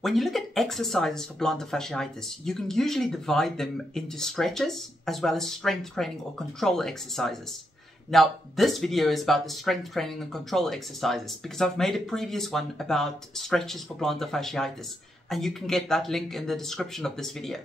When you look at exercises for plantar fasciitis, you can usually divide them into stretches as well as strength training or control exercises. Now, this video is about the strength training and control exercises because I've made a previous one about stretches for plantar fasciitis and you can get that link in the description of this video.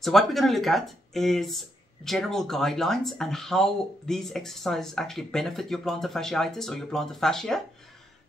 So what we're going to look at is general guidelines and how these exercises actually benefit your plantar fasciitis or your plantar fascia.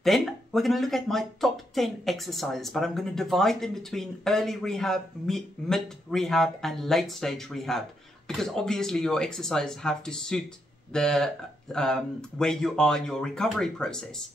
Then we're going to look at my top 10 exercises, but I'm going to divide them between early rehab, mid rehab, and late stage rehab because obviously your exercises have to suit the um, where you are in your recovery process.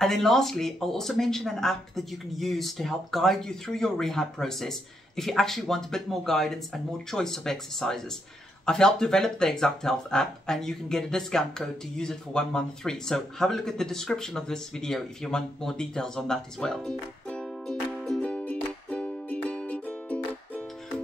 And then lastly, I'll also mention an app that you can use to help guide you through your rehab process if you actually want a bit more guidance and more choice of exercises. I've helped develop the Exakt Health app and you can get a discount code to use it for one month free. So have a look at the description of this video if you want more details on that as well.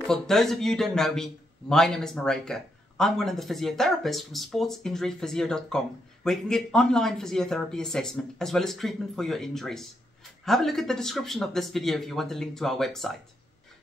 For those of you who don't know me, my name is Maryke. I'm one of the physiotherapists from sportsinjuryphysio.com where you can get online physiotherapy assessment as well as treatment for your injuries. Have a look at the description of this video if you want a link to our website.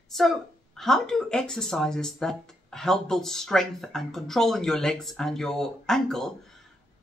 So how do exercises that help build strength and control in your legs and your ankle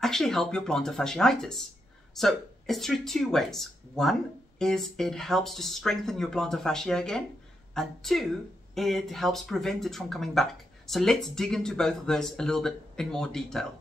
actually help your plantar fasciitis? So it's through two ways. One is it helps to strengthen your plantar fascia again and two, it helps prevent it from coming back. So let's dig into both of those a little bit in more detail.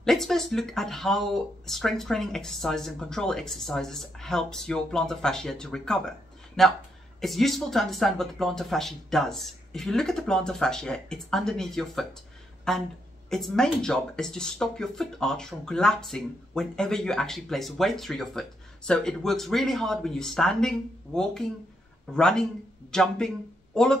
Let's first look at how strength training exercises and control exercises helps your plantar fascia to recover. Now, it's useful to understand what the plantar fascia does. If you look at the plantar fascia, it's underneath your foot and its main job is to stop your foot arch from collapsing whenever you actually place weight through your foot. So it works really hard when you're standing, walking, running, jumping, all of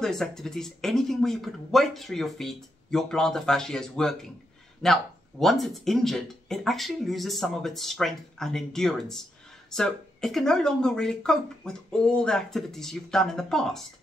those activities, anything where you put weight through your feet, your plantar fascia is working. Now, once it's injured, it actually loses some of its strength and endurance. So it can no longer really cope with all the activities you've done in the past.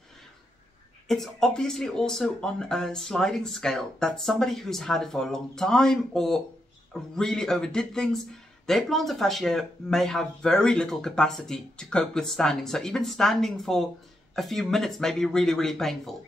It's obviously also on a sliding scale that somebody who's had it for a long time or really overdid things, their plantar fascia may have very little capacity to cope with standing. So even standing for a few minutes may be really, really painful.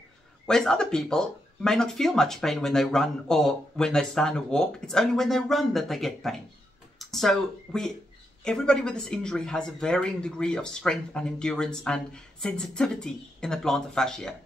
Whereas other people may not feel much pain when they run or when they stand or walk. It's only when they run that they get pain. So we, everybody with this injury has a varying degree of strength and endurance and sensitivity in the plantar fascia.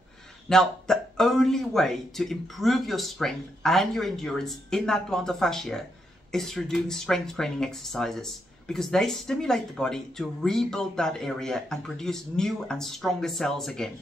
Now, the only way to improve your strength and your endurance in that plantar fascia is through doing strength training exercises because they stimulate the body to rebuild that area and produce new and stronger cells again.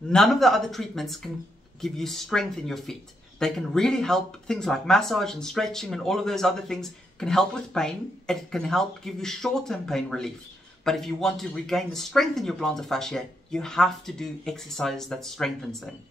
None of the other treatments can give you strength in your feet. They can really help things like massage and stretching and all of those other things can help with pain. It can help give you short-term pain relief. But if you want to regain the strength in your plantar fascia, you have to do exercises that strengthens them.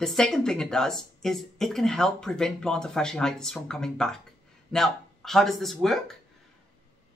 The second thing it does is it can help prevent plantar fasciitis from coming back. Now, how does this work?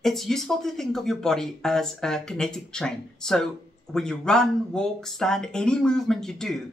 it's useful to think of your body as a kinetic chain. So when you run, walk, stand, any movement you do,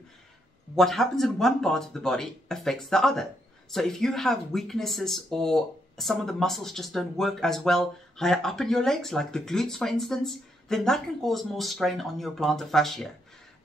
what happens in one part of the body affects the other. So if you have weaknesses or some of the muscles just don't work as well higher up in your legs, like the glutes for instance, then that can cause more strain on your plantar fascia.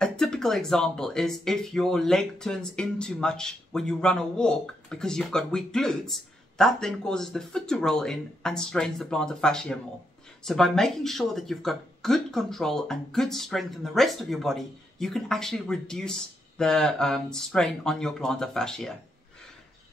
A typical example is if your leg turns in too much when you run or walk because you've got weak glutes, that then causes the foot to roll in and strains the plantar fascia more. So by making sure that you've got good control and good strength in the rest of your body, you can actually reduce the um, strain on your plantar fascia.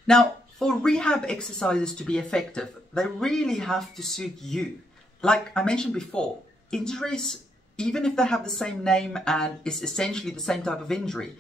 Now, for rehab exercises to be effective, they really have to suit you. Like I mentioned before, injuries, even if they have the same name and is essentially the same type of injury,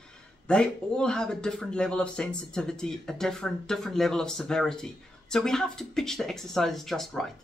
they all have a different level of sensitivity, a different, different level of severity. So we have to pitch the exercises just right.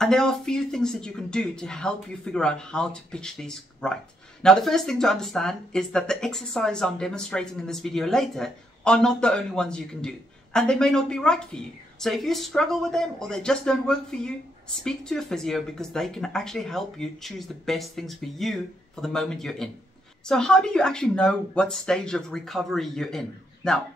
And there are a few things that you can do to help you figure out how to pitch these right. Now, the first thing to understand is that the exercises I'm demonstrating in this video later are not the only ones you can do. And they may not be right for you. So if you struggle with them or they just don't work for you, speak to a physio because they can actually help you choose the best things for you for the moment you're in. So how do you actually know what stage of recovery you're in? Now,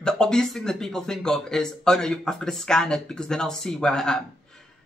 the obvious thing that people think of is, oh no, I've got to scan it because then I'll see where I am.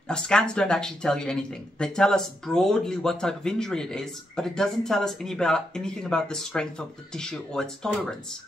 Now, scans don't actually tell you anything. They tell us broadly what type of injury it is, but it doesn't tell us any about, anything about the strength of the tissue or its tolerance.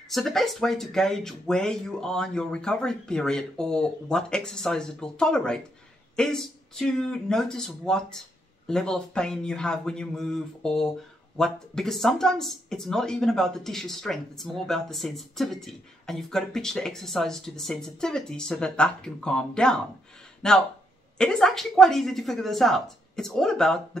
So the best way to gauge where you are in your recovery period or what exercise it will tolerate is to notice what level of pain you have when you move or what because sometimes it's not even about the tissue strength it's more about the sensitivity. And you've got to pitch the exercises to the sensitivity so that that can calm down. Now it is actually quite easy to figure this out. It's all about the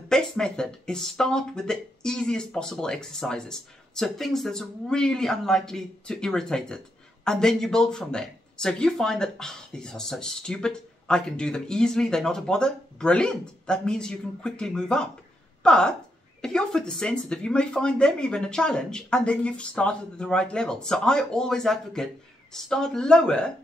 best method is start with the easiest possible exercises. So things that's really unlikely to irritate it. And then you build from there. So if you find that oh, these are so stupid I can do them easily they're not a bother brilliant that means you can quickly move up but if your foot is sensitive, you may find them even a challenge and then you've started at the right level. So I always advocate start lower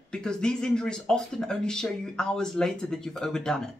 because these injuries often only show you hours later that you've overdone it.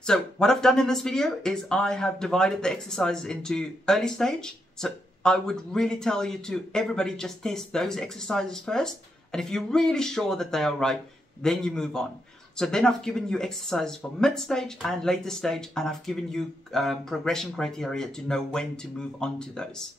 So what I've done in this video is I have divided the exercises into early stage. So I would really tell you to everybody just test those exercises first. And if you're really sure that they are right, then you move on. So then I've given you exercises for mid stage and later stage, and I've given you um, progression criteria to know when to move on to those.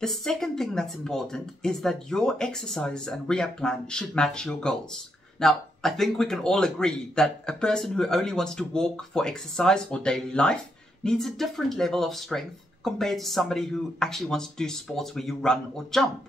The second thing that's important is that your exercises and rehab plan should match your goals. Now, I think we can all agree that a person who only wants to walk for exercise or daily life needs a different level of strength compared to somebody who actually wants to do sports where you run or jump.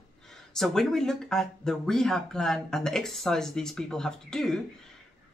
So when we look at the rehab plan and the exercises these people have to do,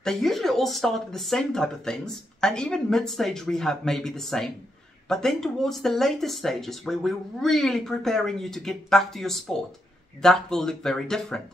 they usually all start with the same type of things, and even mid-stage rehab may be the same. But then towards the later stages, where we're really preparing you to get back to your sport, that will look very different.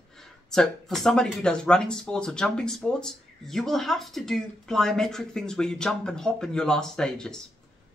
So for somebody who does running sports or jumping sports, you will have to do plyometric things where you jump and hop in your last stages.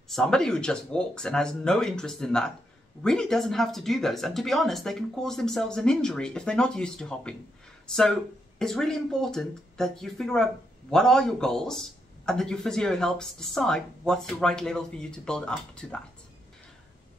Somebody who just walks and has no interest in that really doesn't have to do those. And to be honest, they can cause themselves an injury if they're not used to hopping. So it's really important that you figure out what are your goals and that your physio helps decide what's the right level for you to build up to that.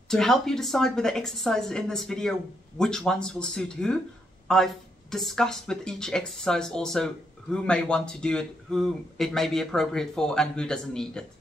To help you decide with the exercises in this video, which ones will suit who, I've discussed with each exercise also who may want to do it, who it may be appropriate for, and who doesn't need it.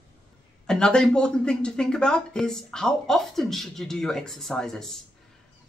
Another important thing to think about is how often should you do your exercises?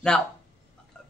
Now,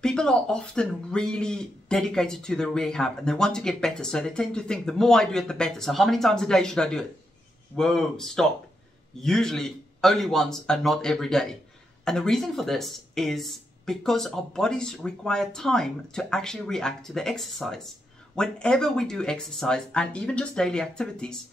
people are often really dedicated to the rehab and they want to get better. So they tend to think the more I do it, the better. So how many times a day should I do it? Whoa, stop. Usually only once and not every day. And the reason for this is because our bodies require time to actually react to the exercise. Whenever we do exercise and even just daily activities,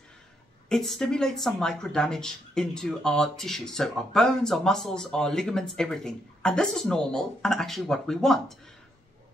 it stimulates some micro damage into our tissues. So our bones, our muscles, our ligaments, everything. And this is normal and actually what we want.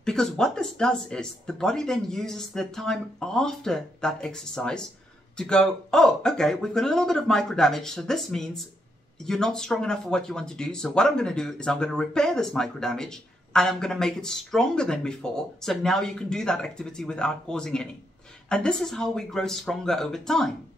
Because what this does is the body then uses the time after that exercise to go, oh, okay, we've got a little bit of micro damage. So this means you're not strong enough for what you want to do. So what I'm going to do is I'm going to repair this micro damage and I'm going to make it stronger than before. So now you can do that activity without causing any. And this is how we grow stronger over time.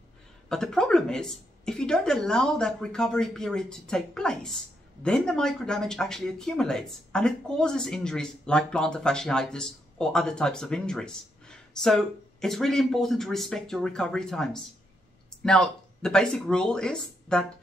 But the problem is, if you don't allow that recovery period to take place, then the microdamage actually accumulates and it causes injuries like plantar fasciitis or other types of injuries. So it's really important to respect your recovery times. Now, the basic rule is that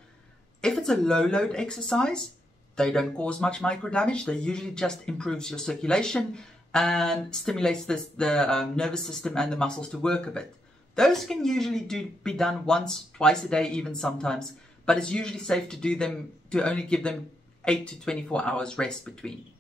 if it's a low load exercise, they don't cause much microdamage. They usually just improves your circulation and stimulates this, the um, nervous system and the muscles to work a bit. Those can usually do, be done once, twice a day even sometimes, but it's usually safe to do them, to only give them 8 to 24 hours rest between.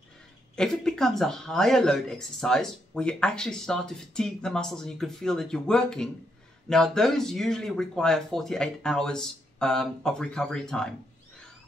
If it becomes a higher load exercise, where you actually start to fatigue the muscles and you can feel that you're working, now those usually require 48 hours um, of recovery time.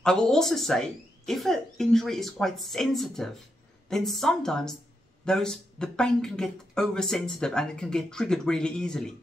I will also say, if an injury is quite sensitive, then sometimes those the pain can get oversensitive and it can get triggered really easily.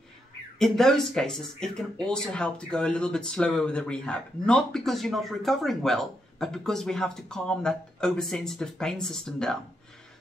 In those cases, it can also help to go a little bit slower with the rehab. Not because you're not recovering well, but because we have to calm that oversensitive pain system down.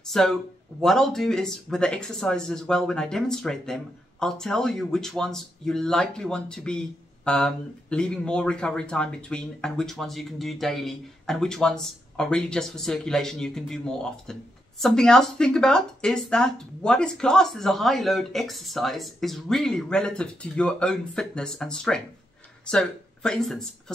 So what I'll do is with the exercises as well, when I demonstrate them, I'll tell you which ones you likely want to be um, leaving more recovery time between and which ones you can do daily and which ones are really just for circulation you can do more often. Something else to think about is that what is classed as a high load exercise is really relative to your own fitness and strength. So for instance, for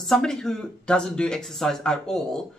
somebody who doesn't do exercise at all,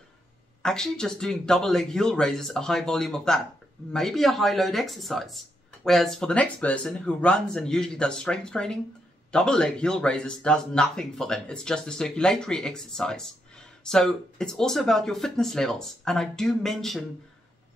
actually just doing double leg heel raises, a high volume of that, may be a high load exercise. Whereas for the next person who runs and usually does strength training, double leg heel raises does nothing for them. It's just a circulatory exercise. So it's also about your fitness levels. And I do mention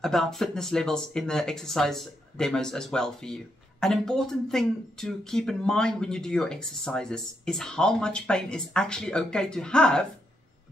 about fitness levels in the exercise demos as well for you. An important thing to keep in mind when you do your exercises is how much pain is actually okay to have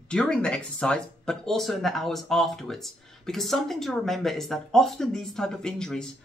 during the exercise, but also in the hours afterwards. Because something to remember is that often these type of injuries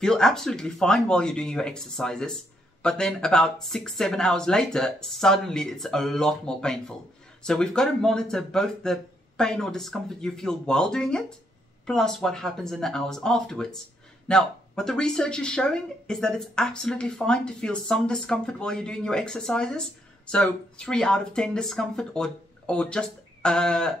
feel absolutely fine while you're doing your exercises, but then about six, seven hours later, suddenly it's a lot more painful. So we've got to monitor both the pain or discomfort you feel while doing it, plus what happens in the hours afterwards. Now, what the research is showing is that it's absolutely fine to feel some discomfort while you're doing your exercises. So three out of 10 discomfort or, or just a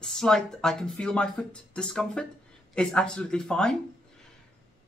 slight, I can feel my foot discomfort is absolutely fine.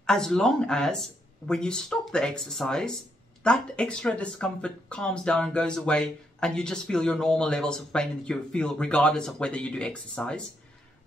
As long as when you stop the exercise, that extra discomfort calms down and goes away and you just feel your normal levels of pain that you feel regardless of whether you do exercise.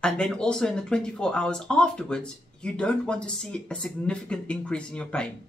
And then also in the 24 hours afterwards, you don't want to see a significant increase in your pain.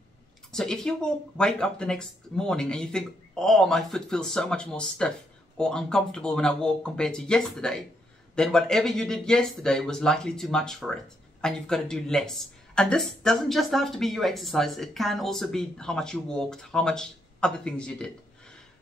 So if you walk, wake up the next morning and you think, oh, my foot feels so much more stiff or uncomfortable when I walk compared to yesterday, then whatever you did yesterday was likely too much for it and you've got to do less. And this doesn't just have to be your exercise. It can also be how much you walked, how much other things you did.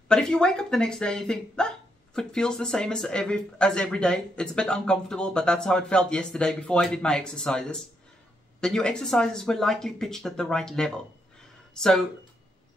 But if you wake up the next day and you think, nah, foot feels the same as every, as every day. It's a bit uncomfortable, but that's how it felt yesterday before I did my exercises. Then your exercises were likely pitched at the right level. So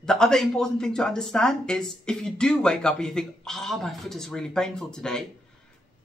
the other important thing to understand is if you do wake up and you think, ah, oh, my foot is really painful today,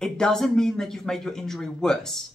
it doesn't mean that you've made your injury worse.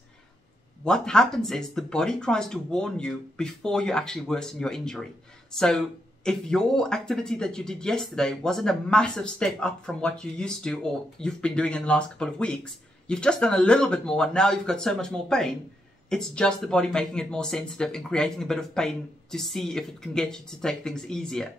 What happens is the body tries to warn you before you actually worsen your injury. So if your activity that you did yesterday wasn't a massive step up from what you used to or you've been doing in the last couple of weeks, you've just done a little bit more and now you've got so much more pain, it's just the body making it more sensitive and creating a bit of pain to see if it can get you to take things easier.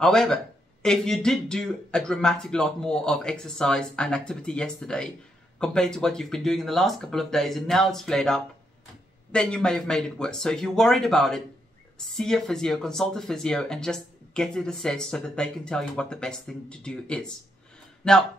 However, if you did do a dramatic lot more of exercise and activity yesterday compared to what you've been doing in the last couple of days and now it's flared up, then you may have made it worse. So if you're worried about it, see a physio, consult a physio, and just get it assessed so that they can tell you what the best thing to do is. Now,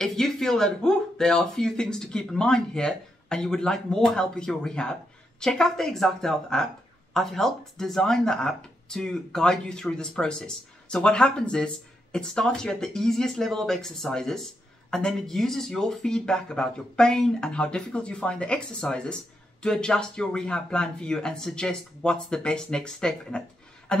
if you feel that whew, there are a few things to keep in mind here and you would like more help with your rehab, check out the Exakt Health app. I've helped design the app to guide you through this process. So what happens is it starts you at the easiest level of exercises and then it uses your feedback about your pain and how difficult you find the exercises to adjust your rehab plan for you and suggest what's the best next step in it. And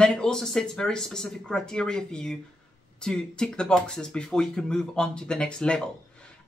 then it also sets very specific criteria for you to tick the boxes before you can move on to the next level.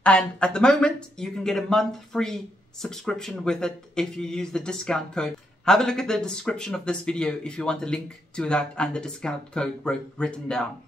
And at the moment, you can get a month free subscription with it if you use the discount code. Have a look at the description of this video if you want a link to that and the discount code written down.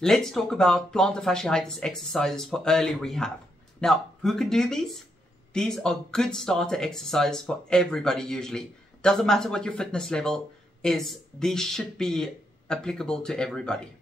Let's talk about plantar fasciitis exercises for early rehab. Now, who can do these? These are good starter exercises for everybody usually. Doesn't matter what your fitness level is, these should be applicable to everybody.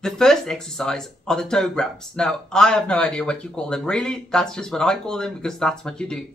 The first exercise are the toe grabs. Now, I have no idea what you call them really. That's just what I call them because that's what you do.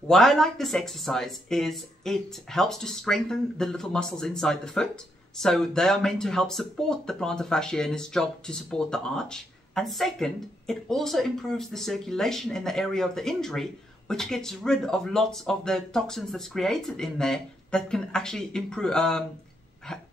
Why I like this exercise is it helps to strengthen the little muscles inside the foot. So they are meant to help support the plantar fascia in its job to support the arch. And second, it also improves the circulation in the area of the injury, which gets rid of lots of the toxins that's created in there that can actually improve, um,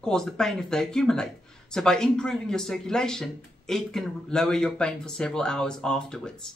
cause the pain if they accumulate. So by improving your circulation, it can lower your pain for several hours afterwards.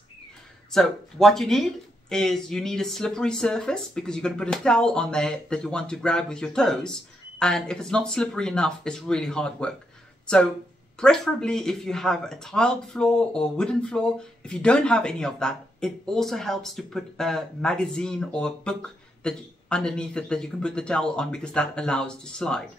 So what you need is you need a slippery surface because you're going to put a towel on there that you want to grab with your toes. And if it's not slippery enough, it's really hard work. So Preferably if you have a tiled floor or wooden floor. If you don't have any of that, it also helps to put a magazine or a book that underneath it that you can put the towel on because that allows to slide.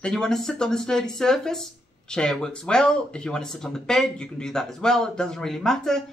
Then you want to sit on a sturdy surface. Chair works well. If you want to sit on the bed, you can do that as well. It doesn't really matter.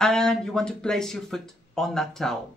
And you want to place your foot on that towel.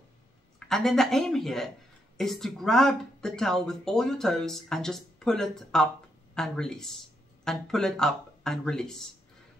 And then the aim here is to grab the towel with all your toes and just pull it up and release and pull it up and release.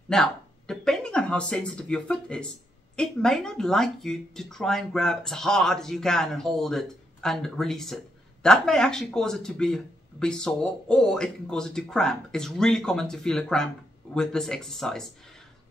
Now, depending on how sensitive your foot is, it may not like you to try and grab as hard as you can and hold it and release it. That may actually cause it to be, be sore or it can cause it to cramp. It's really common to feel a cramp with this exercise.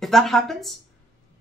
If that happens,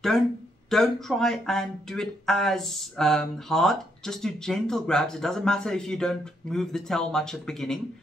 don't don't try and do it as um, hard. Just do gentle grabs. It doesn't matter if you don't move the tail much at the beginning.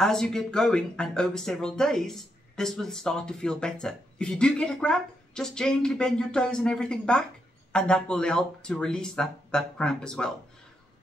As you get going and over several days, this will start to feel better. If you do get a cramp, just gently bend your toes and everything back, and that will help to release that, that cramp as well.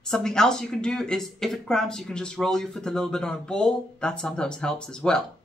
Something else you can do is, if it cramps, you can just roll your foot a little bit on a ball. That sometimes helps as well.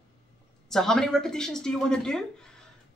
So how many repetitions do you want to do?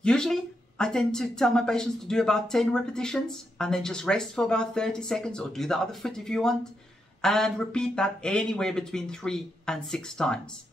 Usually, I tend to tell my patients to do about 10 repetitions and then just rest for about 30 seconds or do the other foot if you want and repeat that anywhere between three and six times.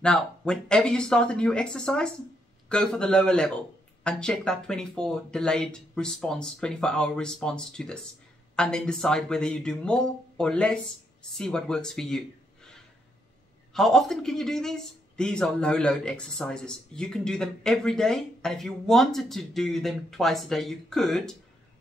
Now, whenever you start a new exercise, go for the lower level and check that 24 delayed response, 24 hour response to this, and then decide whether you do more or less, see what works for you. How often can you do these? These are low load exercises. You can do them every day, and if you wanted to do them twice a day, you could.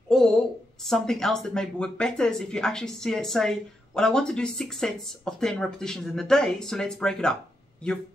Or something else that may work better is if you actually say, well, I want to do six sets of 10 repetitions in the day, so let's break it up. You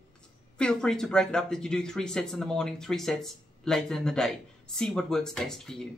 feel free to break it up that you do three sets in the morning, three sets later in the day. See what works best for you.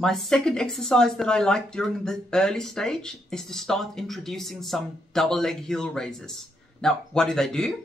My second exercise that I like during the early stage is to start introducing some double leg heel raises. Now, what do they do?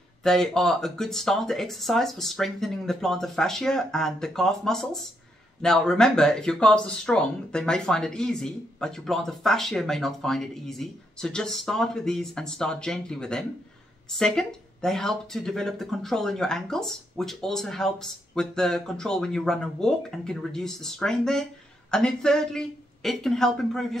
They are a good starter exercise for strengthening the plantar fascia and the calf muscles. Now, remember, if your calves are strong, they may find it easy, but your plantar fascia may not find it easy. So just start with these and start gently with them. Second, they help to develop the control in your ankles, which also helps with the control when you run and walk and can reduce the strain there. And then thirdly, it can help improve your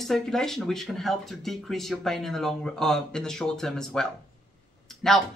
circulation, which can help to decrease your pain in the long, uh, in the short term as well. Now,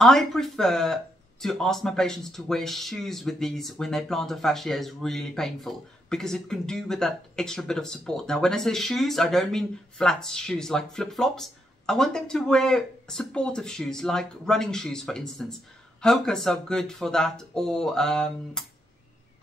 I prefer to ask my patients to wear shoes with these when their plantar fascia is really painful because it can do with that extra bit of support. Now, when I say shoes, I don't mean flat shoes like flip-flops. I want them to wear supportive shoes, like running shoes, for instance. Hoka's are good for that, or um,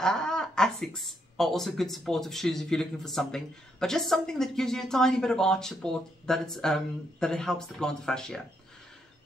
ah, Asics are also good supportive shoes if you're looking for something. But just something that gives you a tiny bit of arch support that, it's, um, that it helps the plantar fascia.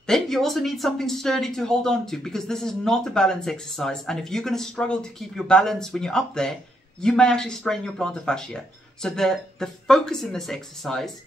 Then you also need something sturdy to hold on to because this is not a balance exercise. And if you're going to struggle to keep your balance when you're up there, you may actually strain your plantar fascia. So the, the focus in this exercise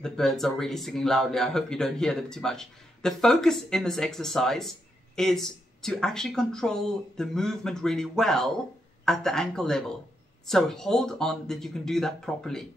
the birds are really singing loudly. I hope you don't hear them too much. The focus in this exercise is to actually control the movement really well at the ankle level. So hold on that you can do that properly.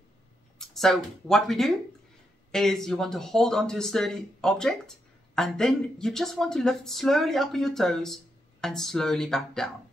So what we do is you want to hold onto a sturdy object and then you just want to lift slowly up on your toes and slowly back down.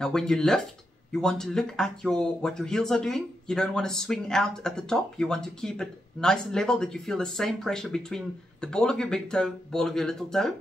Now when you lift, you want to look at your what your heels are doing. You don't want to swing out at the top. You want to keep it nice and level that you feel the same pressure between the ball of your big toe, ball of your little toe.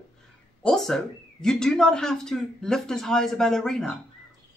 Also, you do not have to lift as high as a ballerina.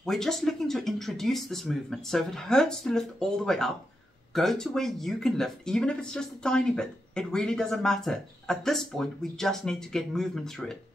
We're just looking to introduce this movement. So if it hurts to lift all the way up, go to where you can lift, even if it's just a tiny bit. It really doesn't matter. At this point, we just need to get movement through it.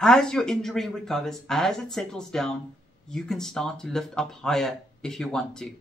As your injury recovers, as it settles down, you can start to lift up higher if you want to.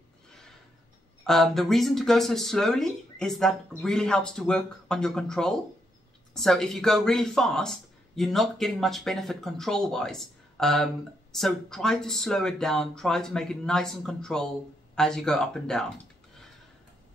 Um, the reason to go so slowly is that really helps to work on your control. So if you go really fast, you're not getting much benefit control-wise. Um, so try to slow it down, try to make it nice and controlled as you go up and down.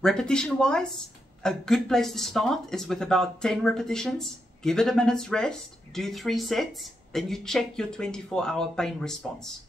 Repetition-wise, a good place to start is with about 10 repetitions. Give it a minute's rest, do three sets, then you check your 24-hour pain response.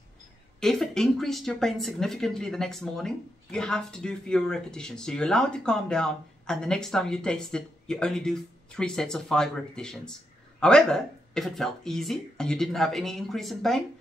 If it increased your pain significantly the next morning, you have to do fewer repetitions. So you allow it to calm down and the next time you test it, you only do three sets of five repetitions. However, if it felt easy and you didn't have any increase in pain,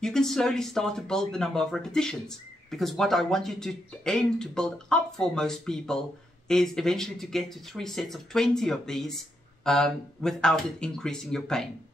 you can slowly start to build the number of repetitions. Because what I want you to aim to build up for most people is eventually to get to three sets of 20 of these um, without it increasing your pain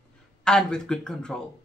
and with good control.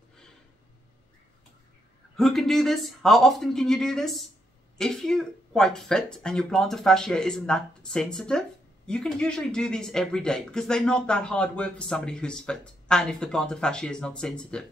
Who can do this? How often can you do this? If you're quite fit and your plantar fascia isn't that sensitive, you can usually do these every day because they're not that hard work for somebody who's fit and if the plantar fascia is not sensitive.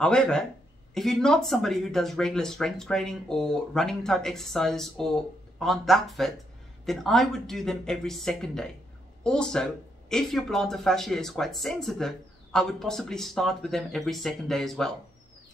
However, if you're not somebody who does regular strength training or running type exercises or aren't that fit, then I would do them every second day. Also, if your plantar fascia is quite sensitive, I would possibly start with them every second day as well.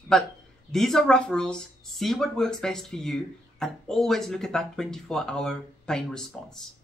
But these are rough rules. See what works best for you and always look at that 24 hour pain response.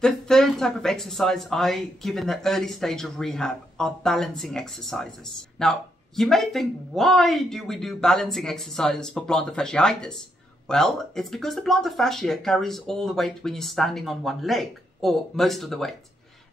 The third type of exercise I give in the early stage of rehab are balancing exercises. Now, you may think, why do we do balancing exercises for plantar fasciitis? Well, it's because the plantar fascia carries all the weight when you're standing on one leg, or most of the weight.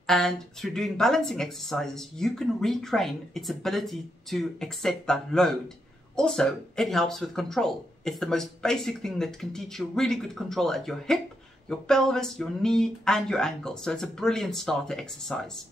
And through doing balancing exercises, you can retrain its ability to accept that load. Also, it helps with control. It's the most basic thing that can teach you really good control at your hip, your pelvis, your knee, and your ankle. So it's a brilliant starter exercise.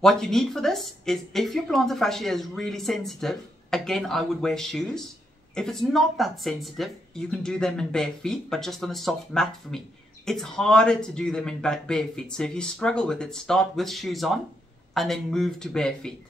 What you need for this is if your plantar fascia is really sensitive, again, I would wear shoes. If it's not that sensitive, you can do them in bare feet, but just on a soft mat for me. It's harder to do them in bare feet. So if you struggle with it, start with shoes on and then move to bare feet.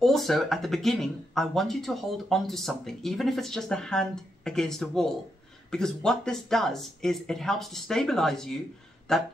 Also, at the beginning, I want you to hold on to something, even if it's just a hand against a wall. Because what this does is it helps to stabilize you that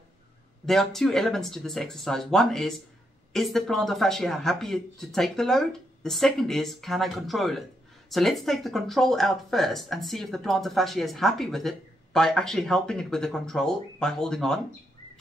there are two elements to this exercise. One is, is the plantar fascia happy to take the load? The second is, can I control it? So let's take the control out first and see if the plantar fascia is happy with it by actually helping it with the control by holding on.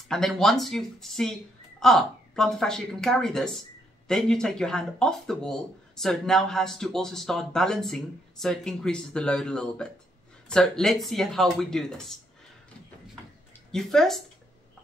And then once you see, ah, plantar fascia can carry this, then you take your hand off the wall so it now has to also start balancing so it increases the load a little bit. So let's see how we do this. You first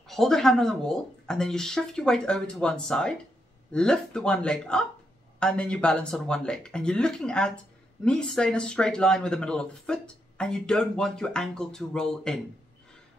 hold a hand on the wall and then you shift your weight over to one side, lift the one leg up and then you balance on one leg. And you're looking at knees stay in a straight line with the middle of the foot and you don't want your ankle to roll in.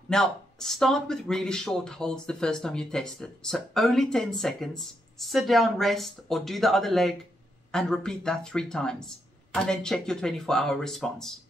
Now, start with really short holds the first time you test it. So only 10 seconds, sit down, rest, or do the other leg, and repeat that three times. And then check your 24 hour response.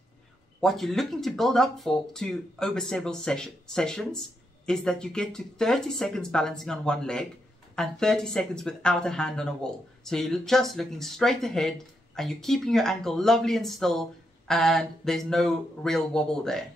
What you're looking to build up for to over several session, sessions is that you get to 30 seconds balancing on one leg and 30 seconds without a hand on a wall. So you're just looking straight ahead and you're keeping your ankle lovely and still and there's no real wobble there.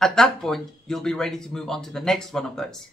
At that point, you'll be ready to move on to the next one of those.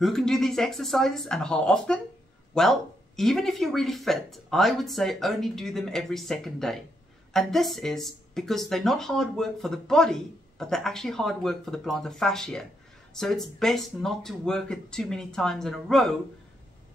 Who can do these exercises and how often? Well, even if you're really fit, I would say only do them every second day. And this is because they're not hard work for the body, but they're actually hard work for the plantar fascia. So it's best not to work it too many times in a row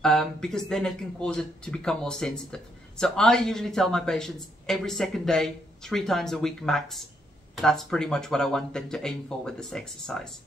um, because then it can cause it to become more sensitive. So I usually tell my patients every second day, three times a week max. That's pretty much what I want them to aim for with this exercise.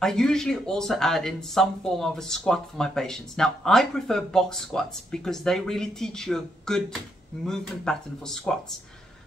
I usually also add in some form of a squat for my patients. Now, I prefer box squats because they really teach you a good movement pattern for squats.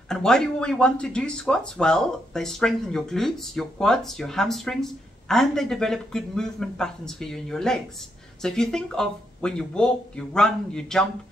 And why do we want to do squats? Well, they strengthen your glutes, your quads, your hamstrings, and they develop good movement patterns for you in your legs. So if you think of when you walk, you run, you jump,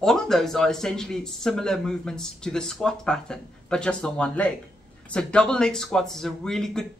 all of those are essentially similar movements to the squat pattern, but just on one leg. So double leg squats is a really good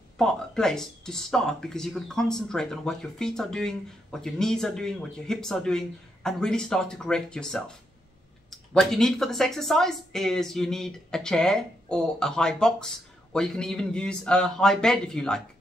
place to start because you can concentrate on what your feet are doing, what your knees are doing, what your hips are doing, and really start to correct yourself. What you need for this exercise is you need a chair or a high box, or you can even use a high bed if you like.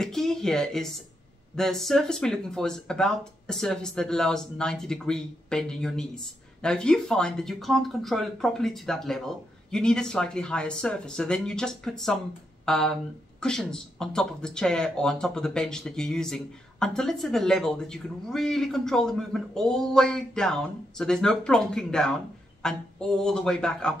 The key here is the surface we're looking for is about a surface that allows 90 degree bend in your knees. Now, if you find that you can't control it properly to that level, you need a slightly higher surface. So then you just put some um, cushions on top of the chair or on top of the bench that you're using until it's at a level that you can really control the movement all the way down. So there's no plonking down and all the way back up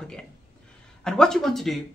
again. And what you want to do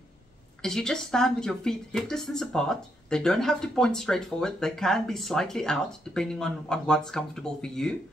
is you just stand with your feet hip distance apart. They don't have to point straight forward. They can be slightly out depending on, on what's comfortable for you.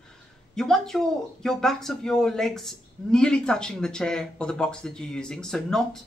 You want your, your backs of your legs nearly touching the chair or the box that you're using, so not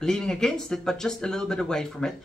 leaning against it, but just a little bit away from it.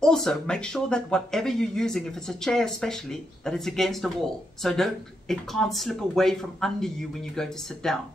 Also, make sure that whatever you're using, if it's a chair especially, that it's against a wall. So don't it can't slip away from under you when you go to sit down.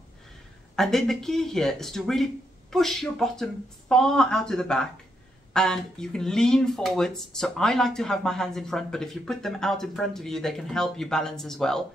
And then the key here is to really push your bottom far out to the back and you can lean forwards. So I like to have my hands in front, but if you put them out in front of you, they can help you balance as well.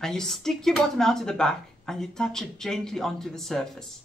And you stick your bottom out to the back and you touch it gently onto the surface.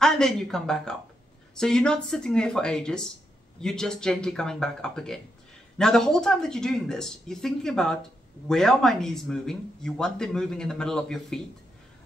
And then you come back up. So you're not sitting there for ages, you're just gently coming back up again. Now the whole time that you're doing this, you're thinking about where are my knees moving? You want them moving in the middle of your feet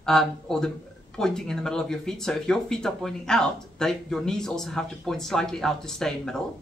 um, or the pointing in the middle of your feet. So if your feet are pointing out, they, your knees also have to point slightly out to stay in middle.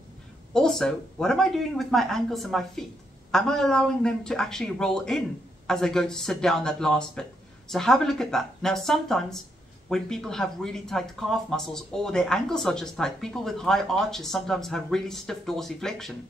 Also, what am I doing with my ankles and my feet? Am I allowing them to actually roll in as I go to sit down that last bit? So have a look at that. Now sometimes when people have really tight calf muscles or their ankles are just tight, people with high arches sometimes have really stiff dorsiflexion.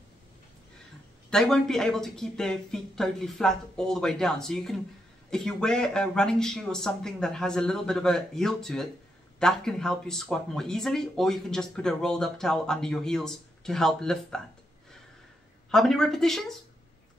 They won't be able to keep their feet totally flat all the way down. So you can if you wear a running shoe or something that has a little bit of a heel to it, that can help you squat more easily, or you can just put a rolled up towel under your heels to help lift that. How many repetitions?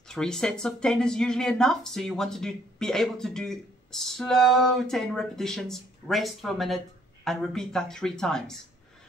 Three sets of 10 is usually enough. So you want to do, be able to do slow 10 repetitions, rest for a minute, and repeat that three times.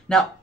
Now,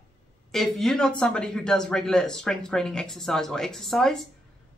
if you're not somebody who does regular strength training exercise or exercise,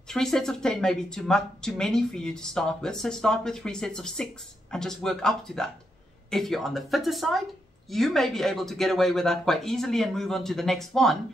Three sets of 10 may be too much, too many for you to start with, so start with three sets of six and just work up to that. If you're on the fitter side, you may be able to get away with that quite easily and move on to the next one,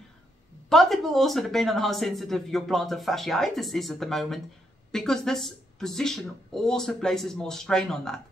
but it will also depend on how sensitive your plantar fasciitis is at the moment, because this position also places more strain on that.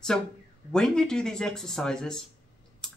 So when you do these exercises,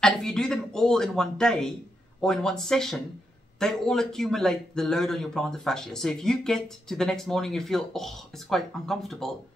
and if you do them all in one day or in one session, they all accumulate the load on your plantar fascia. So if you get to the next morning, you feel, oh, it's quite uncomfortable.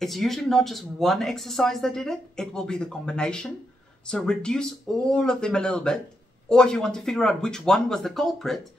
It's usually not just one exercise that did it. It will be the combination. So reduce all of them a little bit. Or if you want to figure out which one was the culprit,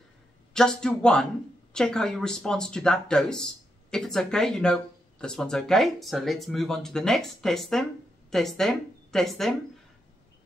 just do one. Check how you respond to that dose. If it's okay, you know this one's okay. So let's move on to the next. Test them, test them, test them.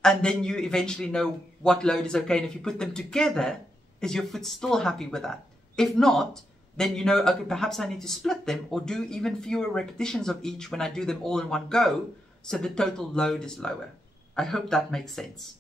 And then you eventually know what load is okay. And if you put them together, is your foot still happy with that? If not, then you know, okay, perhaps I need to split them or do even fewer repetitions of each when I do them all in one go so the total load is lower. I hope that makes sense.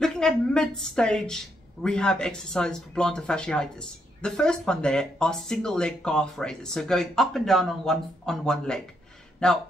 Looking at mid-stage rehab exercises for plantar fasciitis. The first one there are single leg calf raises, so going up and down on one, on one leg. Now,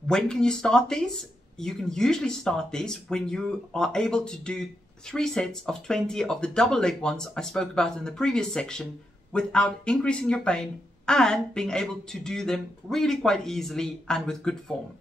when can you start these? You can usually start these when you are able to do three sets of 20 of the double leg ones I spoke about in the previous section without increasing your pain and being able to do them really quite easily and with good form.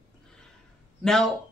Now,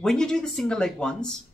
when you do the single leg ones,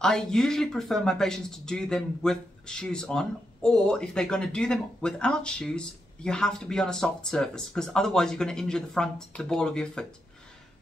I usually prefer my patients to do them with shoes on or if they're going to do them without shoes, you have to be on a soft surface because otherwise you're going to injure the front, the ball of your foot.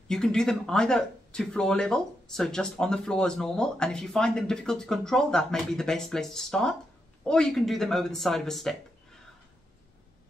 You can do them either to floor level, so just on the floor as normal. And if you find them difficult to control, that may be the best place to start. Or you can do them over the side of a step.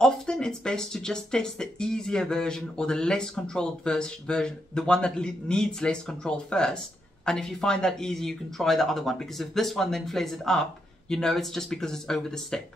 Often it's best to just test the easier version or the less controlled version, the one that needs less control first. And if you find that easy, you can try the other one. Because if this one then flares it up, you know it's just because it's over the step.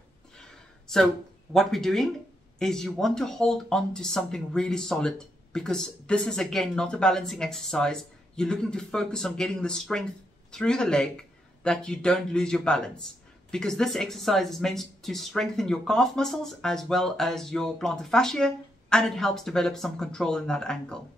So what we're doing is you want to hold on to something really solid because this is again not a balancing exercise. You're looking to focus on getting the strength through the leg that you don't lose your balance. Because this exercise is meant to strengthen your calf muscles as well as your plantar fascia and it helps develop some control in that ankle.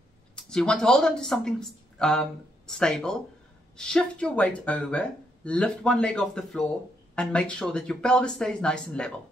So you want to hold on to something um, stable, shift your weight over, lift one leg off the floor and make sure that your pelvis stays nice and level.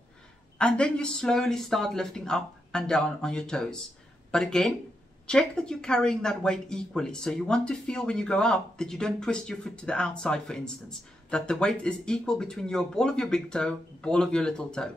And then you slowly start lifting up and down on your toes. But again, Check that you're carrying that weight equally. So you want to feel when you go up that you don't twist your foot to the outside, for instance. That the weight is equal between your ball of your big toe, ball of your little toe.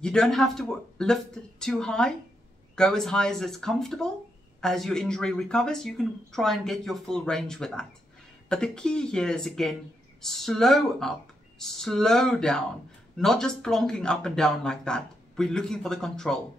You don't have to lift too high. Go as high as it's comfortable. As your injury recovers, you can try and get your full range with that. But the key here is again, slow up, slow down, not just plonking up and down like that. We're looking for the control.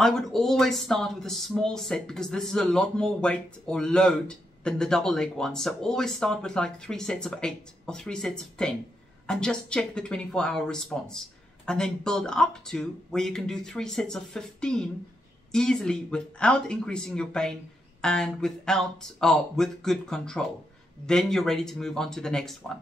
I would always start with a small set because this is a lot more weight or load than the double leg one. So always start with like three sets of eight or three sets of 10 and just check the 24 hour response and then build up to where you can do three sets of 15 easily without increasing your pain and without, oh, with good control. Then you're ready to move on to the next one.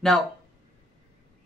Now,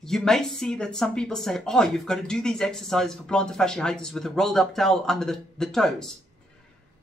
you may see that some people say, oh, you've got to do these exercises for plantar fasciitis with a rolled up towel under the, the toes.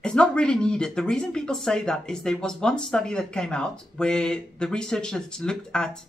It's not really needed. The reason people say that is there was one study that came out where the researchers looked at,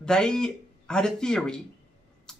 they had a theory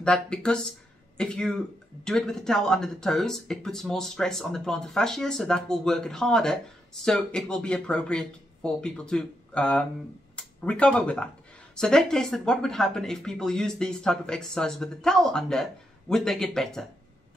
that because if you do it with a towel under the toes, it puts more stress on the plantar fascia, so that will work it harder, so it will be appropriate for people to um, recover with that. So they tested what would happen if people use these type of exercises with the towel under, would they get better?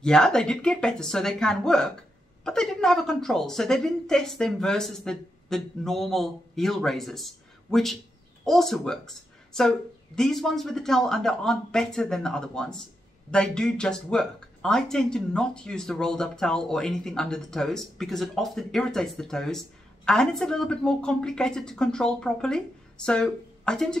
Yeah, they did get better, so they can work, but they didn't have a control. So they didn't test them versus the, the normal heel raises, which also works. So these ones with the towel under aren't better than the other ones. They do just work. I tend to not use the rolled up towel or anything under the toes because it often irritates the toes and it's a little bit more complicated to control properly. So I tend to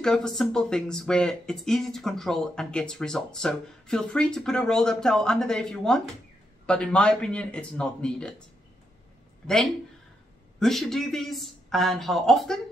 go for simple things where it's easy to control and gets results. So feel free to put a rolled up towel under there if you want, but in my opinion, it's not needed. Then, who should do these and how often?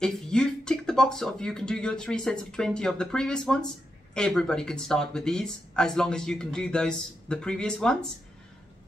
If you've ticked the box of you can do your three sets of 20 of the previous ones, everybody can start with these as long as you can do those, the previous ones.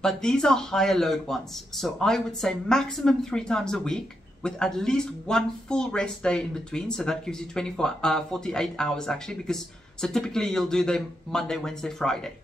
But these are higher load ones. So I would say maximum three times a week with at least one full rest day in between. So that gives you 24, uh, 48 hours actually, because so typically you'll do them Monday, Wednesday, Friday.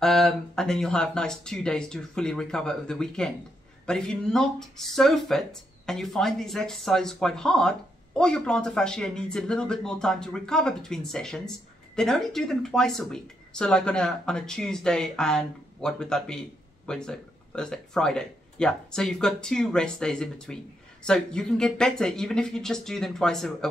Um, and then you'll have nice two days to fully recover over the weekend. But if you're not so fit and you find these exercises quite hard, or your plantar fascia needs a little bit more time to recover between sessions, then only do them twice a week. So like on a, on a Tuesday and what would that be? Wednesday, Thursday, Friday. Yeah, so you've got two rest days in between. So you can get better even if you just do them twice a, a,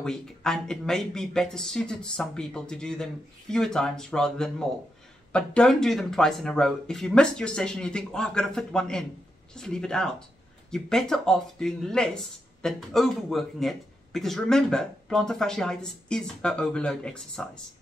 week and it may be better suited to some people to do them fewer times rather than more. But don't do them twice in a row. If you missed your session you think, oh, I've got to fit one in, just leave it out. You're better off doing less than overworking it because remember, plantar fasciitis is an overload exercise.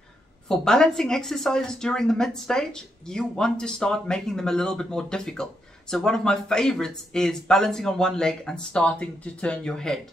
For balancing exercises during the mid stage, you want to start making them a little bit more difficult. So one of my favorites is balancing on one leg and starting to turn your head.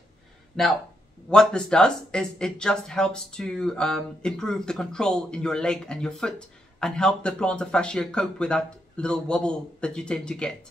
Now, what this does is it just helps to um, improve the control in your leg and your foot and help the plantar fascia cope with that little wobble that you tend to get.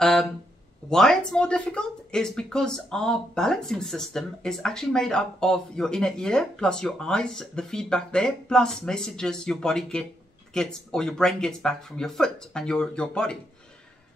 Um, why it's more difficult is because our balancing system is actually made up of your inner ear plus your eyes, the feedback there, plus messages your body get, gets or your brain gets back from your foot and your, your body.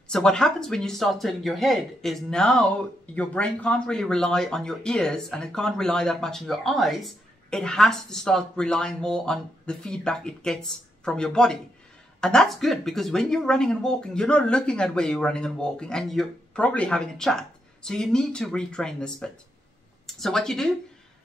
So what happens when you start turning your head is now your brain can't really rely on your ears and it can't rely that much on your eyes. It has to start relying more on the feedback it gets from your body. And that's good because when you're running and walking, you're not looking at where you're running and walking and you're probably having a chat. So you need to retrain this bit. So what you do,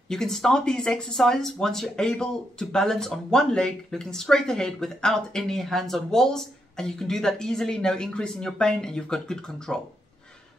you can start these exercises once you're able to balance on one leg, looking straight ahead without any hands on walls and you can do that easily, no increase in your pain, and you've got good control.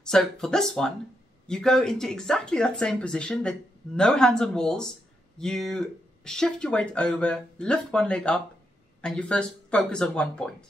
So for this one, you go into exactly that same position, that no hands on walls, you shift your weight over, lift one leg up, and you first focus on one point.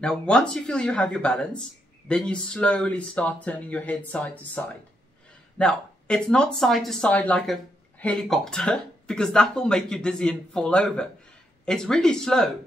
Now, once you feel you have your balance, then you slowly start turning your head side to side. Now, it's not side to side like a helicopter, because that will make you dizzy and fall over. It's really slow,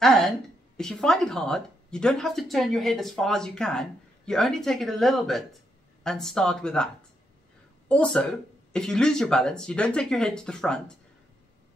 and if you find it hard, you don't have to turn your head as far as you can. You only take it a little bit and start with that. Also, if you lose your balance, you don't take your head to the front.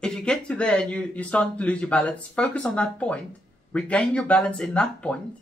If you get to there and you, you start to lose your balance, focus on that point, regain your balance in that point,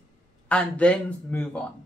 and then move on.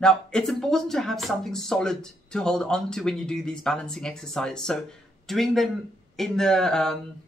Now, it's important to have something solid to hold on to when you do these balancing exercises. So doing them in the um,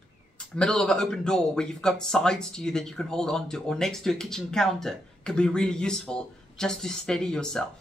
middle of an open door where you've got sides to you that you can hold on to or next to a kitchen counter can be really useful just to steady yourself.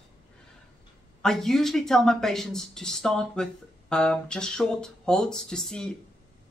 I usually tell my patients to start with um, just short holds to see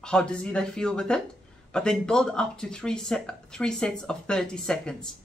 how dizzy they feel with it, but then build up to three, set, three sets of 30 seconds.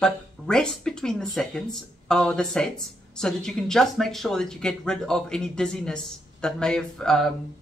But rest between the seconds or the sets so that you can just make sure that you get rid of any dizziness that may have um,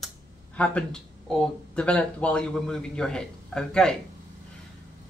happened or developed while you were moving your head. Okay.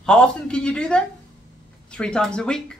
How often can you do that? Three times a week,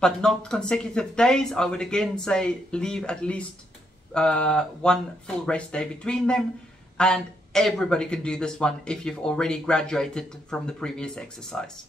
but not consecutive days. I would again say leave at least uh, one full rest day between them. And everybody can do this one if you've already graduated from the previous exercise.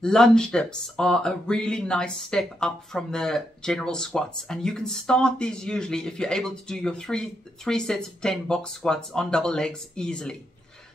Lunge dips are a really nice step up from the general squats and you can start these usually if you're able to do your three, three sets of 10 box squats on double legs easily.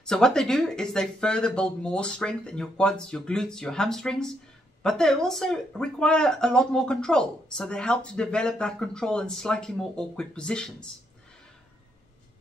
So what they do is they further build more strength in your quads, your glutes, your hamstrings, but they also require a lot more control. So they help to develop that control in slightly more awkward positions.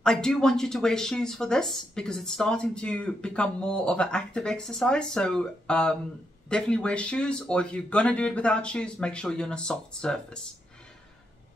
I do want you to wear shoes for this because it's starting to become more of an active exercise. So um, definitely wear shoes or if you're going to do it without shoes, make sure you're on a soft surface.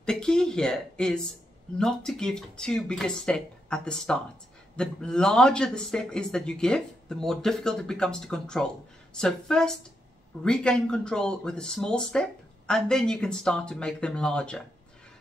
The key here is not to give too big a step at the start. The larger the step is that you give, the more difficult it becomes to control. So first regain control with a small step and then you can start to make them larger.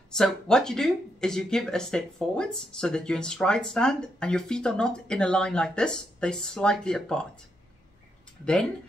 So what you do is you give a step forwards so that you're in stride stand and your feet are not in a line like this, they're slightly apart. Then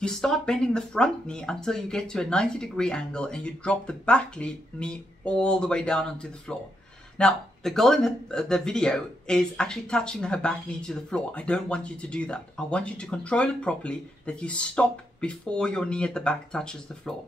you start bending the front knee until you get to a 90 degree angle and you drop the back knee all the way down onto the floor. Now, the girl in the, the video is actually touching her back knee to the floor. I don't want you to do that. I want you to control it properly, that you stop before your knee at the back touches the floor.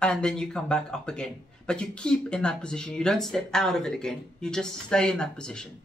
And then you come back up again. But you keep in that position. You don't step out of it again. You just stay in that position.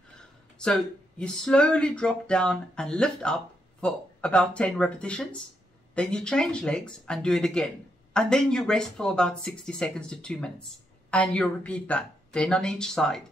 So you slowly drop down and lift up for about 10 repetitions then you change legs and do it again. And then you rest for about 60 seconds to two minutes. And you repeat that, then on each side.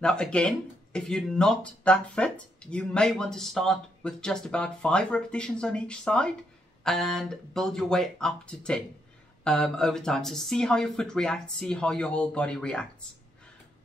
Now again, if you're not that fit, you may want to start with just about five repetitions on each side and build your way up to 10 um, over time. So see how your foot reacts, see how your whole body reacts.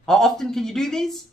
How often can you do these?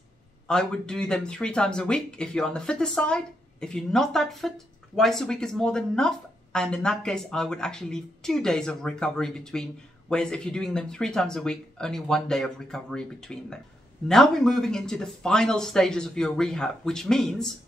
I would do them three times a week if you're on the fitter side. If you're not that fit, twice a week is more than enough and in that case, I would actually leave two days of recovery between, whereas if you're doing them three times a week, only one day of recovery between them. Now we're moving into the final stages of your rehab, which means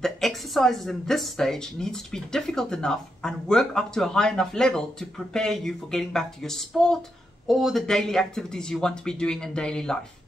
the exercises in this stage needs to be difficult enough and work up to a high enough level to prepare you for getting back to your sport or the daily activities you want to be doing in daily life.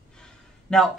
Now,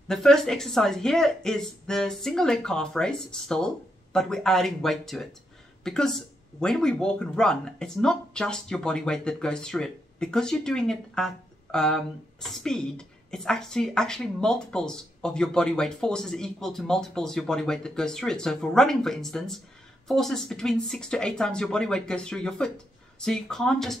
the first exercise here is the single leg calf raise still, but we're adding weight to it. Because when we walk and run, it's not just your body weight that goes through it. Because you're doing it at um, speed, it's actually actually multiples of your body weight. Force is equal to multiples your body weight that goes through it. So for running, for instance, forces between six to eight times your body weight goes through your foot. So you can't just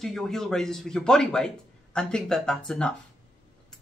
do your heel raises with your body weight and think that that's enough.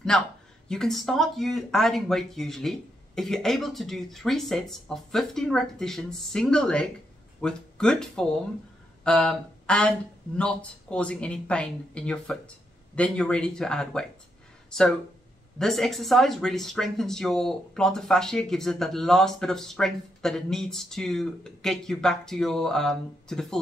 Now, you can start you adding weight usually if you're able to do three sets of 15 repetitions, single leg, with good form um, and not causing any pain in your foot. Then you're ready to add weight. So this exercise really strengthens your plantar fascia, gives it that last bit of strength that it needs to get you back to your um, to the full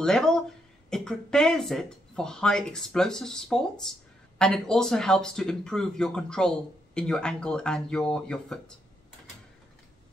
level. It prepares it for high explosive sports, and it also helps to improve your control in your ankle and your, your foot.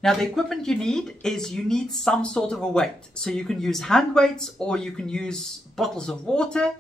Now the equipment you need is you need some sort of a weight. So you can use hand weights or you can use bottles of water.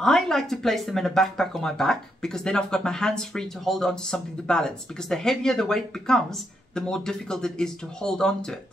I like to place them in a backpack on my back because then I've got my hands free to hold on to something to balance because the heavier the weight becomes, the more difficult it is to hold on to it.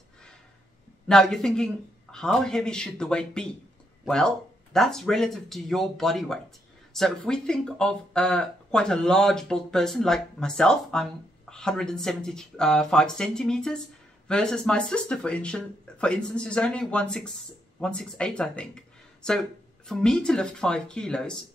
Now you're thinking, how heavy should the weight be? Well, that's relative to your body weight. So if we think of uh, quite a large built person like myself, I'm 175 centimeters versus my sister, for, instance, for instance, who's only 168, I think. So for me to lift five kilos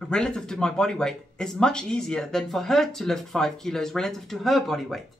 relative to my body weight is much easier than for her to lift five kilos relative to her body weight.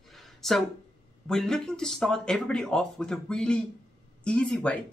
So we're looking to start everybody off with a really easy weight,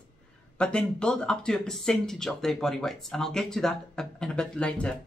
but then build up to a percentage of their body weights. And I'll get to that in a bit later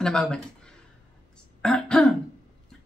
in a moment.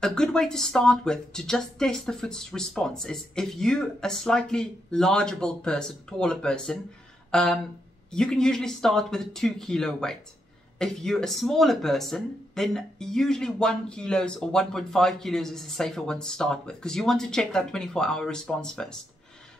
A good way to start with to just test the foot's response is if you a slightly larger built person, taller person, um, you can usually start with a two kilo weight. If you're a smaller person, then usually one kilos or 1.5 kilos is a safer one to start with because you want to check that 24 hour response first.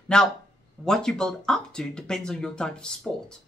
Now, what you build up to depends on your type of sport.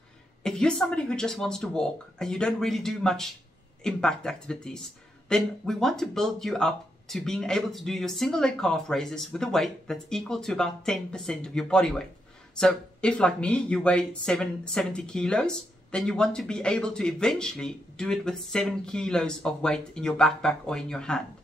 If you're somebody who just wants to walk and you don't really do much impact activities, then we want to build you up to being able to do your single leg calf raises with a weight that's equal to about 10% of your body weight. So if like me, you weigh seven, 70 kilos, then you want to be able to eventually do it with seven kilos of weight in your backpack or in your hand.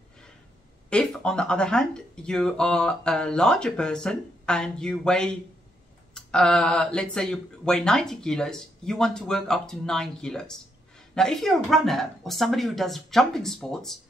If on the other hand, you are a larger person and you weigh, uh, let's say you weigh 90 kilos, you want to work up to nine kilos. Now, if you're a runner or somebody who does jumping sports,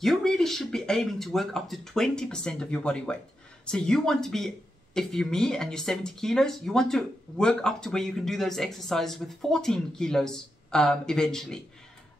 you really should be aiming to work up to 20% of your body weight. So you want to be, if you're me and you're 70 kilos, you want to work up to where you can do those exercises with 14 kilos um, eventually.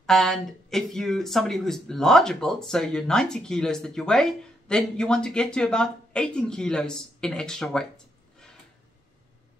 And if you somebody who's larger built, so you're 90 kilos that you weigh, then you want to get to about 18 kilos in extra weight.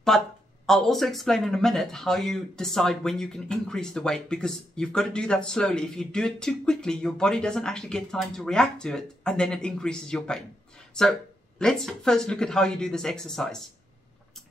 But I'll also explain in a minute how you decide when you can increase the weight because you've got to do that slowly. If you do it too quickly, your body doesn't actually get time to react to it and then it increases your pain. So let's first look at how you do this exercise.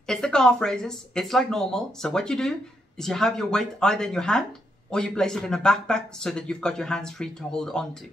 It's the calf raises. It's like normal. So what you do is you have your weight either in your hand or you place it in a backpack so that you've got your hands free to hold on to.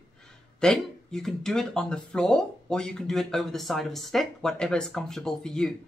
Then you can do it on the floor or you can do it over the side of a step, whatever is comfortable for you.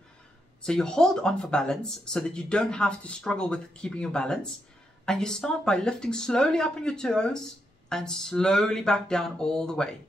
So you hold on for balance so that you don't have to struggle with keeping your balance. And you start by lifting slowly up on your toes and slowly back down all the way.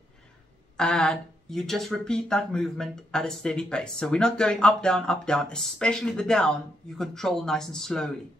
And you just repeat that movement at a steady pace. So we're not going up, down, up, down, especially the down, you control nice and slowly.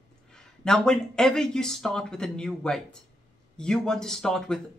Now, whenever you start with a new weight, you want to start with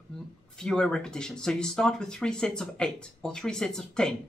fewer repetitions. So you start with three sets of eight or three sets of 10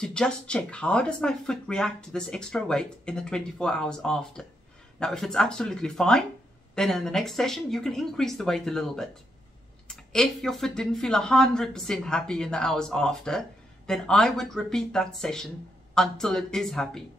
to just check how does my foot react to this extra weight in the 24 hours after. Now, if it's absolutely fine, then in the next session, you can increase the weight a little bit. If your foot didn't feel 100% happy in the hours after, then I would repeat that session until it is happy.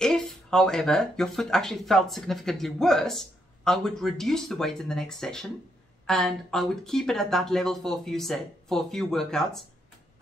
If, however, your foot actually felt significantly worse, I would reduce the weight in the next session and I would keep it at that level for a few set, for a few workouts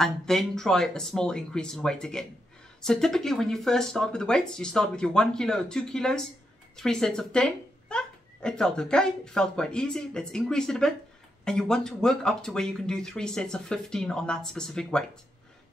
and then try a small increase in weight again. So typically when you first start with the weights, you start with your one kilo or two kilos, three sets of 10. Ah, it felt okay. It felt quite easy. Let's increase it a bit. And you want to work up to where you can do three sets of 15 on that specific weight.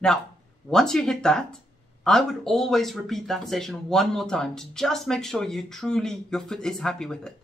Now, once you hit that, I would always repeat that session one more time to just make sure you truly, your foot is happy with it.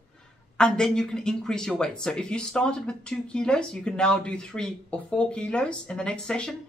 And then you can increase your weight. So if you started with two kilos, you can now do three or four kilos in the next session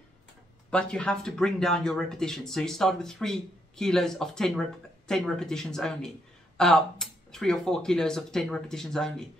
but you have to bring down your repetitions. So you start with three kilos of 10, rep 10 repetitions only, uh, three or four kilos of 10 repetitions only.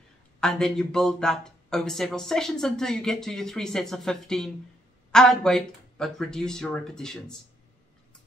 And then you build that over several sessions until you get to your three sets of 15. Add weight, but reduce your repetitions.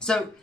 So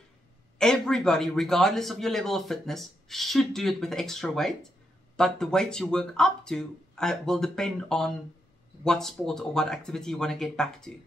everybody, regardless of your level of fitness, should do it with extra weight, but the weights you work up to uh, will depend on what sport or what activity you want to get back to.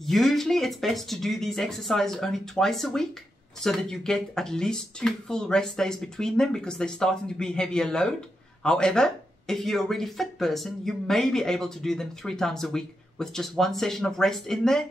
Usually it's best to do these exercises only twice a week so that you get at least two full rest days between them because they're starting to be heavier load. However, if you're a really fit person, you may be able to do them three times a week with just one session of rest in there,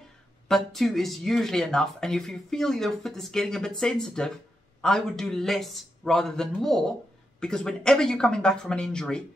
but two is usually enough. And if you feel your foot is getting a bit sensitive, I would do less rather than more because whenever you're coming back from an injury,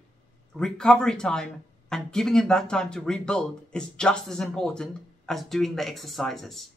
recovery time and giving it that time to rebuild is just as important as doing the exercises.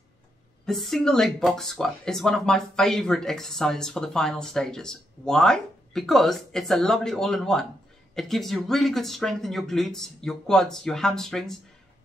The single leg box squat is one of my favorite exercises for the final stages. Why? Because it's a lovely all-in-one. It gives you really good strength in your glutes, your quads, your hamstrings.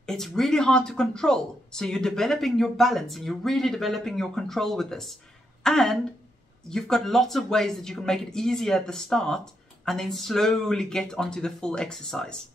It's really hard to control. So you're developing your balance and you're really developing your control with this. And you've got lots of ways that you can make it easier at the start and then slowly get onto the full exercise.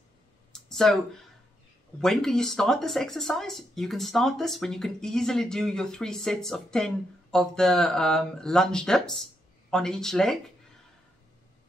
So when can you start this exercise? You can start this when you can easily do your three sets of 10 of the um, lunge dips on each leg.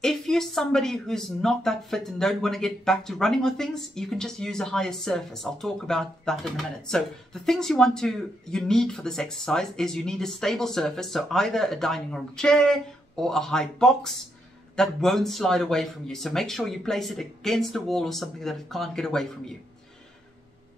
If you're somebody who's not that fit and don't want to get back to running or things, you can just use a higher surface. I'll talk about that in a minute. So the things you want to, you need for this exercise is you need a stable surface. So either a dining room chair or a high box that won't slide away from you. So make sure you place it against a wall or something that it can't get away from you.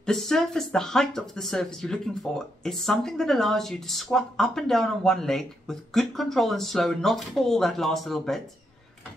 The surface, the height of the surface you're looking for is something that allows you to squat up and down on one leg with good control and slow, not fall that last little bit.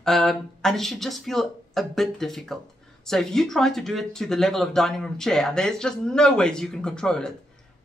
Um, and it should just feel a bit difficult. So if you try to do it to the level of dining room chair, and there's just no ways you can control it.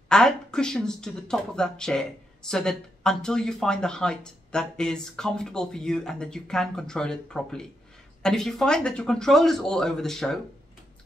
Add cushions to the top of that chair so that until you find the height that is comfortable for you and that you can control it properly. And if you find that your control is all over the show,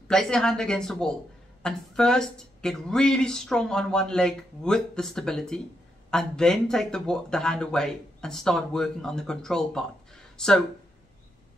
place your hand against the wall and first get really strong on one leg with the stability and then take the, the hand away and start working on the control part. So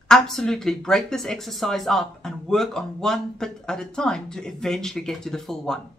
absolutely break this exercise up and work on one bit at a time to eventually get to the full one.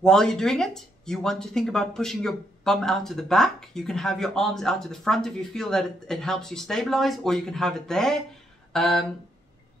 While you're doing it, you want to think about pushing your bum out to the back. You can have your arms out to the front if you feel that it, it helps you stabilize, or you can have it there. Um,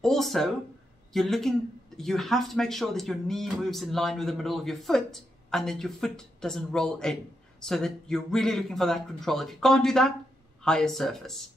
also, you're looking, you have to make sure that your knee moves in line with the middle of your foot and that your foot doesn't roll in so that you're really looking for that control. If you can't do that, higher surface.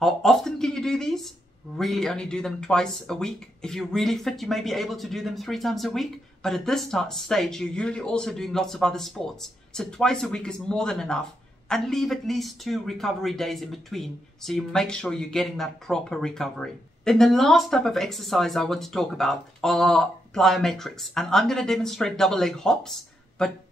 How often can you do these? Really only do them twice a week. If you're really fit, you may be able to do them three times a week. But at this stage, you're usually also doing lots of other sports. So twice a week is more than enough. And leave at least two recovery days in between so you make sure you're getting that proper recovery. Then the last type of exercise I want to talk about are plyometrics. And I'm going to demonstrate double leg hops but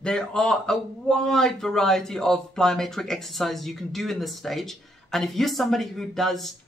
there are a wide variety of plyometric exercises you can do in this stage. And if you're somebody who does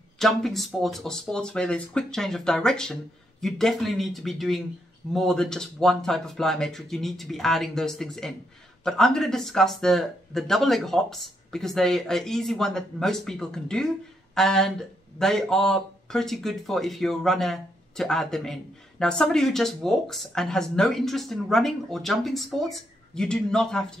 jumping sports or sports where there's quick change of direction, you definitely need to be doing more than just one type of plyometric. You need to be adding those things in. But I'm going to discuss the, the double leg hops because they are easy one that most people can do. And they are pretty good for if you're a runner to add them in. Now, somebody who just walks and has no interest in running or jumping sports, you do not have to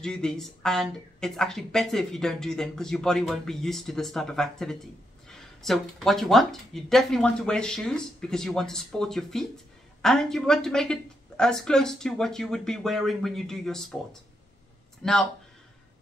do these. And it's actually better if you don't do them because your body won't be used to this type of activity. So what you want, you definitely want to wear shoes because you want to support your feet and you want to make it as close to what you would be wearing when you do your sport. Now,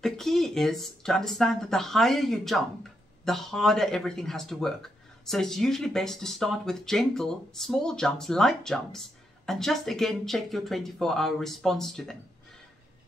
the key is to understand that the higher you jump, the harder everything has to work. So it's usually best to start with gentle, small jumps, light jumps, and just again check your 24 hour response to them.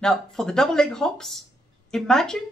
Now, for the double leg hops, imagine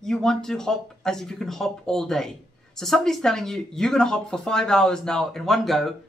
you want to hop as if you can hop all day. So somebody's telling you, you're going to hop for five hours now in one go,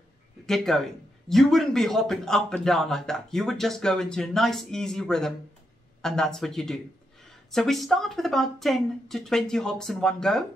get going. You wouldn't be hopping up and down like that. You would just go into a nice, easy rhythm, and that's what you do. So we start with about 10 to 20 hops in one go,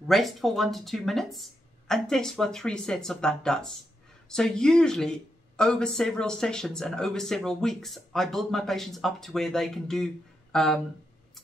rest for one to two minutes, and test what three sets of that does. So usually over several sessions and over several weeks, I build my patients up to where they can do um,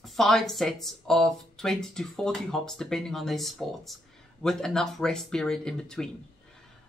five sets of 20 to 40 hops depending on their sports with enough rest period in between.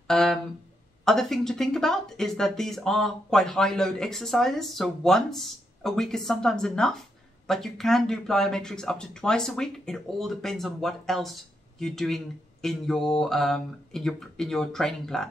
Um, other thing to think about is that these are quite high load exercises. So once a week is sometimes enough, but you can do plyometrics up to twice a week. It all depends on what else you're doing in your um, in your in your training plan.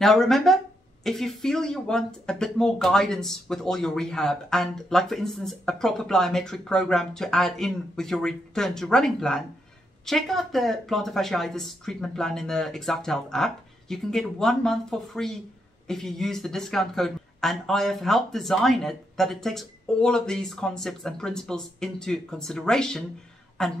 Now remember, if you feel you want a bit more guidance with all your rehab and like for instance a proper plyometric program to add in with your return to running plan, check out the plantar fasciitis treatment plan in the Exakt Health app. You can get one month for free if you use the discount code and I have helped design it that it takes all of these concepts and principles into consideration and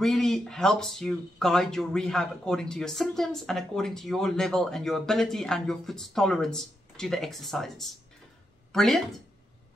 really helps you guide your rehab according to your symptoms and according to your level and your ability and your foot's tolerance to the exercises. Brilliant.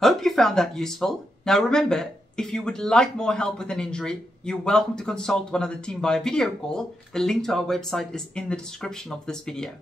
Hope you found that useful. Now remember, if you would like more help with an injury, you're welcome to consult one of the team via video call. The link to our website is in the description of this video.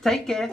Take care.